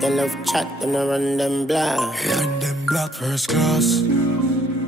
They love chat, then I run them black. Run them black first class.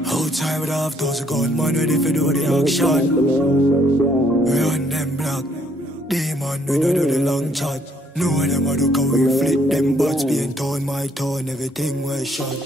Outside with half those gun, man if for do the action. Run them black. Demon, we don't do the long chat. No them a look how we flip them butts being torn, my tone, everything we shot.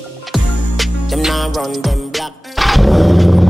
Them now run them black.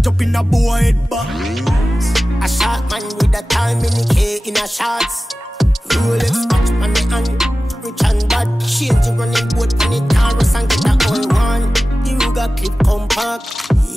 Jump in a boy head back. A shot man with a time in the K in a shots. Rolex watch on the hand. Rich and bad. Change the running boat on the Taurus and get a all one. The Ruger clip compact.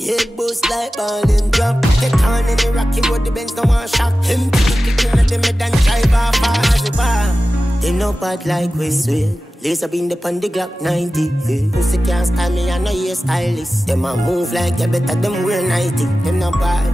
Head boost like ball and drop. Get on in the rocky road, the Benz no one shot. Him click in the mid and drive off as a bar. They no bad like we swear. Laser beam the on the Glock 90. Yeah. Pussy can't style me, I know you're stylist. Them a move like you better them wear 90. Them no bad,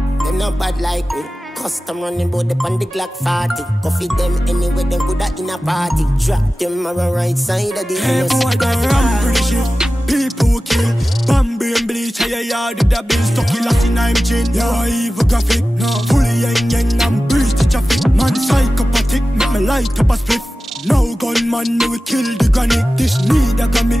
them no bad like we. Custom running bout the on the Glock 40. Coffee them anywhere, them good at in a party. Drop them on the right side of the Hey house. boy, got ram pretty shit. People kill. Bambi and bleach, you yard with the bill stuck in Latin I'm. You are evil graphic. No. Fully yang yang and breeze the traffic. Man psychopathic, make me light up a spliff. No gunman, me we kill the granny. This need a gummy,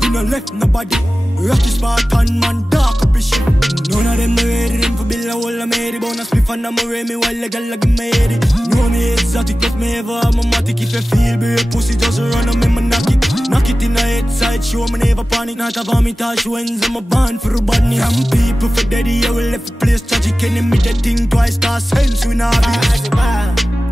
we no left nobody. Rocky Spartan man, dark up his shit. None of them no ready, them for bill a whole a made Bonus spliff and I'm a me while the girl like me heady. Know me exotic, plus me ever I'm a matic. If you feel brave, pussy just run on me, me knock it. Knock it in the head side, show me never panic. Not a vomit, touch wins, I'm a band for a bunny. Some people for daddy, I will left place tragic. Enemy that think twice, cause sense we not be. A. They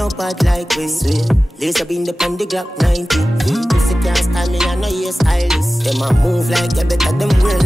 no bad like we swear. Laser beam the on the Glock 90. Mm. Pussy can't style me, I know you stylist. Them a move like you better them wear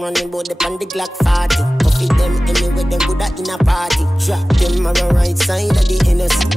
Bout the on the Glock 40. Coffee them anywhere, them good at in a party. Drop them on the right side of the innocent.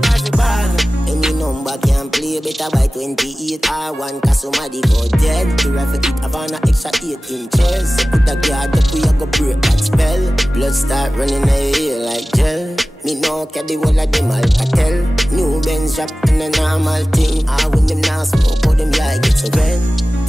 Any number can play better by 28 R1 Cause somebody go dead. The rifle it have an extra 8 inches. Put a guard up we a go break that spell. Blood start running a hair like gel. Me no care the whole of them Alcatel New Benz drop in a normal thing. Ah when them now smoke how them yeah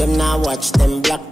Them now watch them black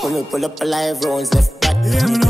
When we pull up a live rounds left back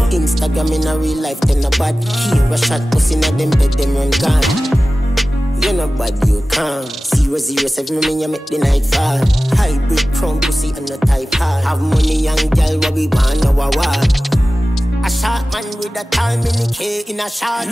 Instagram in a real life then a bad Here a shot pussy in a them bed them run gone you know bad, you calm. Zero zero seven, me you make the night fall. Hybrid crown pussy and the type hard. Have money, young girl, what we want now a. A shot man with a time in the K in a shots.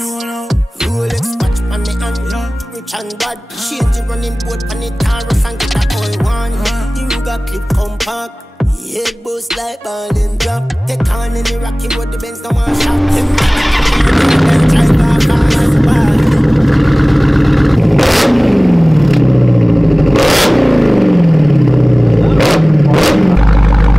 Rolex watch on the hand, rich and bad. Change the running boat on the Taurus and get compact. Head boost like ball and drop. Take on the rocky road, the Benz no one shot.